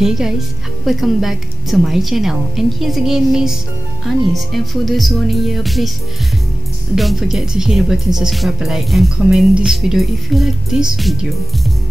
Hey guys, welcome back to my channel. And here's again Miss Anis. And for who wanna hear please don't forget to hit the button subscribe like and comment this video if you like this video.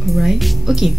Alright? Okay.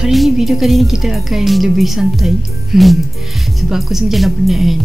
Hari ni video kali ni kita akan lebih santai. Sebab aku rasa macam dah penat kan.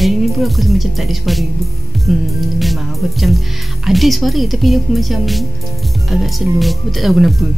Hari ni pun aku rasa macam tak ada suara hmm, memang aku macam ada suara tapi dia pun macam agak slow. Aku tak tahu kenapa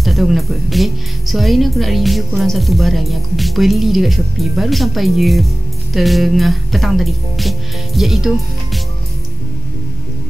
tak tahu kenapa Okay? So hari ni aku nak review korang satu barang Yang aku beli dekat Shopee. Baru sampai je Tengah petang tadi Okay? Iaitu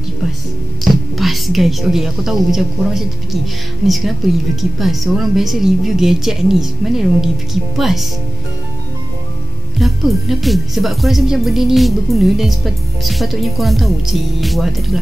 Kipas. Kipas guys. Okay aku tahu macam korang macam terfikir Anis kenapa review kipas? Orang biasa review gadget Anis. Mana orang review kipas? Kenapa? Kenapa? Sebab aku rasa macam benda ni berguna dan sepat, sepatutnya korang tahu. Cik, wah tak adalah.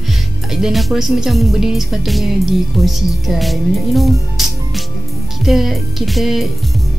Dan aku rasa macam benda ni sepatutnya dikongsikan. You know kita kita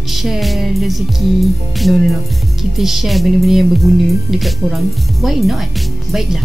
share rezeki. No no no. Kita share benda-benda yang berguna dekat korang. Why not? Baiklah.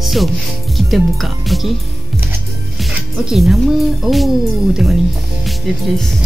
So kita buka okay? Okay nama oh tengok ni. Dia tulis.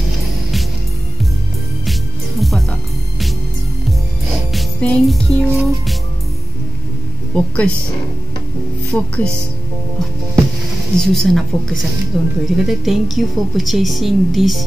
Nampak tak? Thank you. Focus focus oh, dia susah nak fokus lah dia kata thank you for purchasing this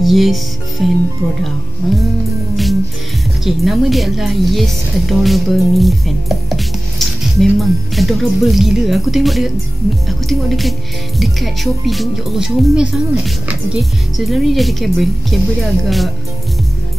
Yes Fan Product hmm. Okay, nama dia adalah Yes Adorable Mini Fan Memang adorable gila Aku tengok dia Aku tengok dekat Dekat Shopee tu Ya Allah comel sangat Okay So dalam ni dia ada kabel Kabel dia agak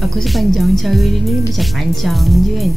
Aku rasa panjang Cara dia ni macam panjang je kan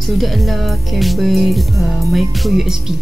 So dia adalah kabel uh, Micro USB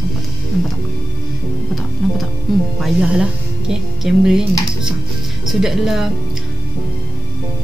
Nampak tak? Nampak tak? Nampak tak? Nampak tak? Hmm, payah lah Okay Kamera ni susah Dia adalah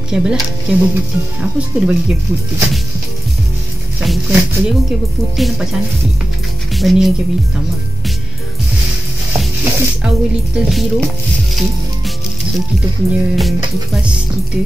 Kabel lah Kabel putih. Aku suka dia bagi kabel putih. Macam bukan Bagi aku kabel putih nampak cantik. Banding dengan kabel hitam lah. This is our little hero. Okay. So kita punya kipas kita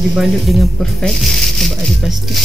Dibalut dengan perfect. Sebab ada plastik.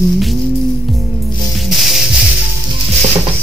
Hmm.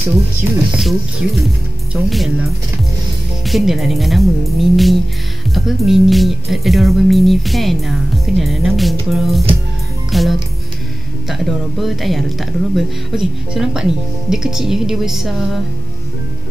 So cute So cute. Comel lah kenalah dengan nama. Mini apa mini adorable mini fan ah kenalah nama kalau kalau tak adorable tak payah tak adorable. Okey so nampak ni? Dia kecil je dia besar.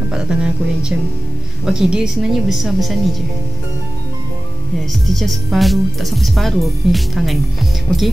Nampak tak tangan aku yang macam okey dia sebenarnya besar-besar ni je. Yes dia just separuh tak sampai separuh punya tangan. Okey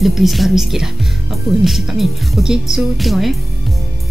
lebih separuh sikit lah. Apa ni cakap ni? Okey so tengok eh.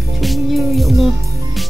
Cuma ya Allah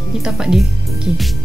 Ni tapak dia. Okay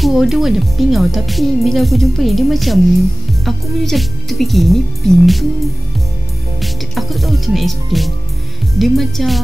aku order warna pink tau. Tapi bila aku jumpa ni Dia macam Aku macam terfikir Ni pink tu Aku tak tahu macam nak explain. Dia macam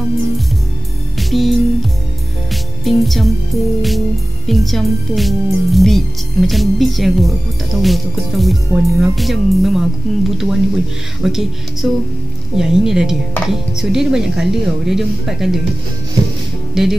Pink Pink campur Pink campur Beach Macam beach aku Aku tak tahu Aku tak tahu warna Aku macam Memang aku butuh warna pun. Okay So Ya ini dah dia Okay? So dia ada banyak colour tau. Dia ada empat colour dia ada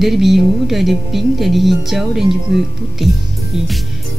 dia ada biru, dia ada pink, dia ada hijau dan juga putih. Okay.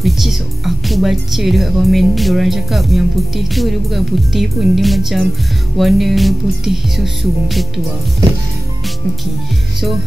Which is aku baca dekat komen dia orang cakap yang putih tu dia bukan putih pun dia macam warna putih susu macam tu lah. Okay. So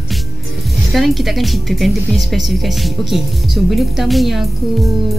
sekarang kita akan ceritakan dia punya spesifikasi. Okay. So benda pertama yang aku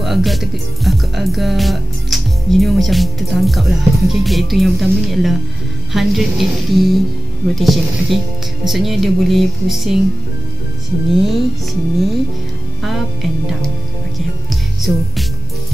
agak ter, aku agak you know macam tertangkap lah. Okay. Iaitu yang pertama ni adalah 180 rotation okay maksudnya dia boleh pusing sini sini up and down. Okay so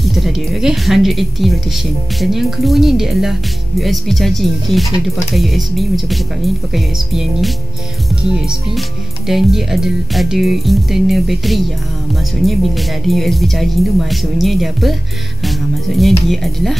itu dah dia. Okay 180 rotation. Dan yang keluarnya dia adalah USB charging. Okay so dia pakai USB macam aku cakap ni. Dia pakai USB yang ni. Okay USB dan dia ada ada internal battery ya maksudnya bila dah ada USB charging tu maksudnya dia apa? Ha, maksudnya dia adalah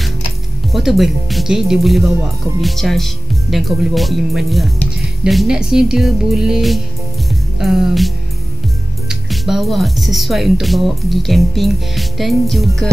portable. Okay dia boleh bawa. Kau boleh charge dan kau boleh bawa pergi mana lah dan nextnya dia boleh um, bawa sesuai untuk bawa pergi camping dan juga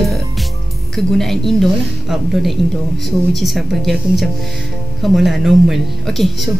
kegunaan indoor lah outdoor dan indoor. So which is bagi aku macam come on lah normal. Ok so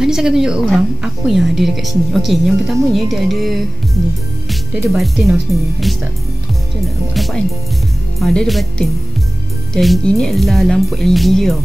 Ani saya akan tunjuk orang apa yang ada dekat sini? Ok yang pertamanya dia ada ni dia ada button tau sebenarnya. Ani start macam mana nampak kan? Ha, dia ada button. Dan ini adalah lampu LED dia tau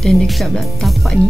dan dekat belak tapak ni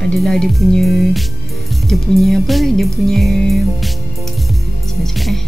adalah dia punya dia punya apa? Dia punya macam mana cakap eh?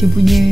Dia punya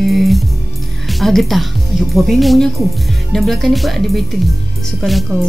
ah getah. Ayuh buah bengongnya aku. Dan belakang ni pun ada bateri. So kalau kau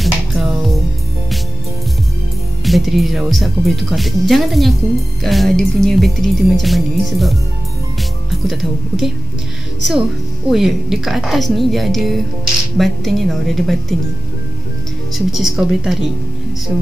kalau kau bateri dia dah rosak kau boleh tukar. Jangan tanya aku uh, dia punya bateri tu macam mana sebab aku tak tahu okay so oh ya. Yeah, dekat atas ni dia ada button ni tau. Dia ada button ni so which is kau boleh tarik. So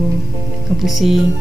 kau pusing.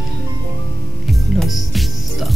Kalau start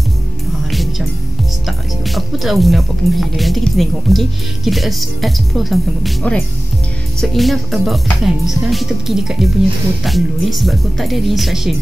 ah, dia macam start je aku tak tahu apa fungsi dia. Nanti kita tengok okay? Kita explore sama-sama alright So enough about fan. Sekarang kita pergi dekat dia punya kotak dulu eh Sebab kotak dia ada instruction.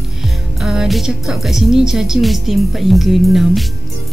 Uh, Dia cakap kat sini charging mesti 4 hingga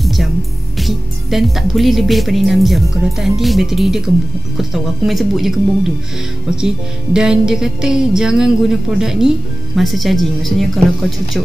6 jam. Okay. Dan tak boleh lebih daripada 6 jam. Kalau tak nanti bateri dia kembung. Aku tak tahu. Aku main sebut je kembung tu. Okay. Dan dia kata Jangan guna produk ni Masa charging. Maksudnya kalau kau cucuk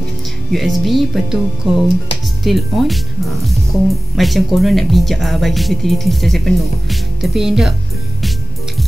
USB Lepas tu kau still on ha, Kau macam konon nak bijak ha, Bagi bateri tu sentiasa penuh. Tapi end up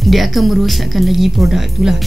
dia akan merosakkan lagi produk tu lah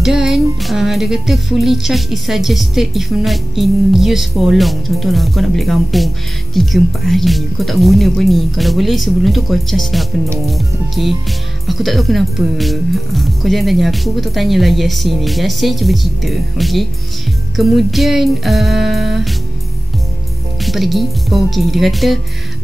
dan uh, dia kata fully charge is suggested if not in use for long. Contohlah kau nak balik kampung 3-4 hari. Kau tak guna pun ni. Kalau boleh sebelum tu kau charge lah penuh. Ok aku tak tahu kenapa. Uh, kau jangan tanya aku kau tak tanyalah Yasin ni. Yasin cuba cerita ok kemudian uh, apa lagi? Oh, ok dia kata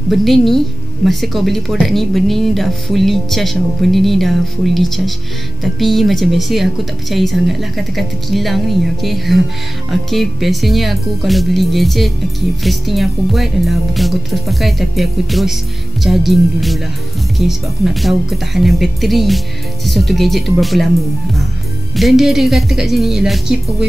benda ni masa kau beli produk ni benda ni dah fully charge tau. Benda ni dah fully charge tapi macam biasa aku tak percaya sangat lah kata-kata kilang ni ok ok biasanya aku kalau beli gadget ok first thing yang aku buat adalah bukan aku terus pakai tapi aku terus charging dululah. Ok sebab aku nak tahu ketahanan bateri sesuatu gadget tu berapa lama. Ha. Dan dia ada kata kat sini ialah keep away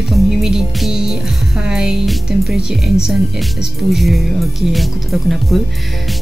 from humidity, high temperature and sun exposure. Okay, aku tak tahu kenapa.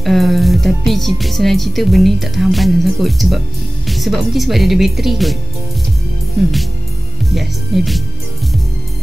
Uh, tapi cerita senang cerita benda ni tak tahan panas kot sebab sebab mungkin sebab dia ada bateri kot. Hmm. Yes, maybe.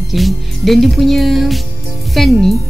Okay. Dan dia punya fan ni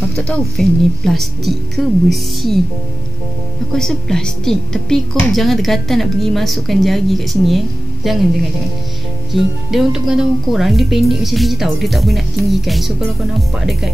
aku tak tahu fan ni plastik ke besi. Aku rasa plastik Tapi kau jangan dekatan nak pergi masukkan jari kat sini eh Jangan, jangan, jangan Okay Dan untuk pengetahuan korang Dia pendek macam ni je tau. Dia tak boleh nak tinggikan. So kalau kau nampak dekat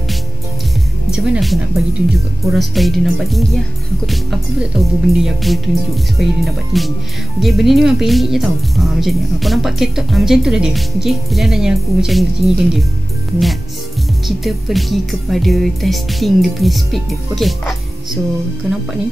Macam mana aku nak bagi tunjuk kat korang Supaya dia nampak tinggi lah? Aku aku pun tak tahu apa benda yang aku boleh tunjuk Supaya dia nampak tinggi. Okay benda ni memang pendek je tau. Ha, Macam ni. Aku nampak ketot ha, Macam tu dah dia. Okay Jangan tanya aku macam mana tinggikan dia. Next Kita pergi kepada testing dia punya speed dia. Okay So kau nampak ni?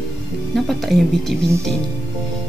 Nampak tak yang bintik-bintik ni?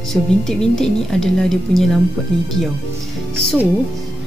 So bintik-bintik ni adalah dia punya lampu LED tau So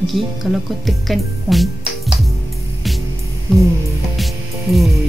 Okay Kalau kau tekan on. Uh, uh,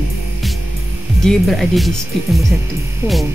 Dia berada di speed nombor satu. Oh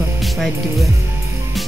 Oh Padu lah.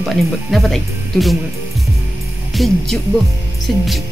Nampak ni Nampak tak? Turun ke Sejuk boh. Sejuk.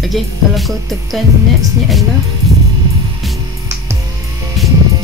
Okay Kalau kau tekan next ni adalah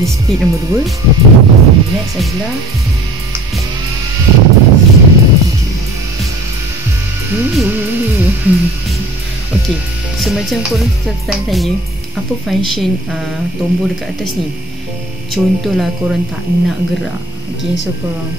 Di speed nombor dua. Next adalah Okay So macam korang tanya-tanya Apa function uh, tombol dekat atas ni? Contohlah korang tak nak gerak. Okay so korang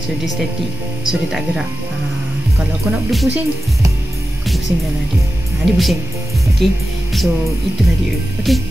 So dia static So dia tak gerak. Uh, Kalau kau nak berpusing Kau pusing dalam dia. Uh, Dia pusing. Okay So itulah dia. Okay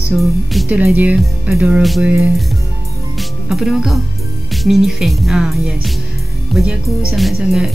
So itulah dia Adorable Apa nama kau? Mini fan. Ah yes bagi aku sangat-sangat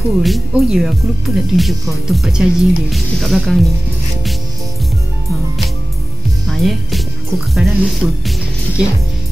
cool. Oh ya yeah, aku lupa nak tunjuk kau tempat charging dia dekat belakang ni. Ha. Ha ya. Yeah. aku kadang-kadang lupa. Ok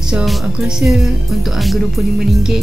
so aku rasa untuk harga RM25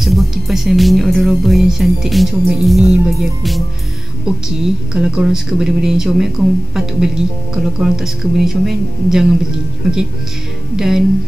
sebuah kipas yang mini adorable yang cantik yang comel ini bagi aku Okey, kalau korang suka benda-benda yang comel Korang patut beli. Kalau korang tak suka benda yang comel Jangan beli. Okay Dan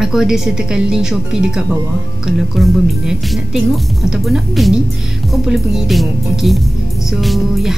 Aku ada sertakan link Shopee dekat bawah. Kalau korang berminat Nak tengok Ataupun nak beli Korang boleh pergi tengok Okay So yeah